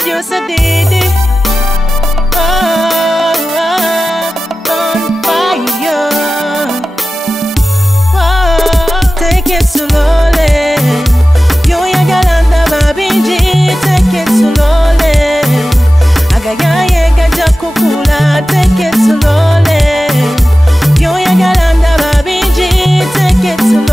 producer did it.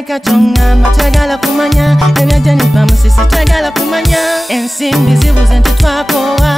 kirabika kyoŋŋamba kyagala kumanya ebyajanipa musisi kyagala kumanya. Ensimbi zibuze nti twakoowa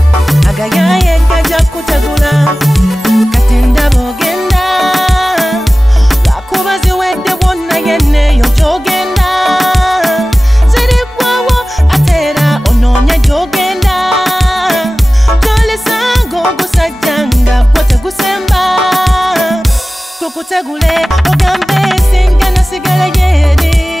nkutegule ogambe singa nasigala yeri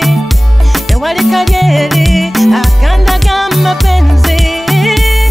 ewali kalyeri akanda g'amapenzi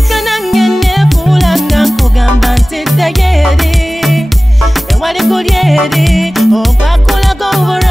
kanange nefuula nga nkugamba ntidda ewali kulyeri ogwakulaga obura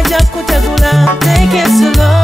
I just take it so.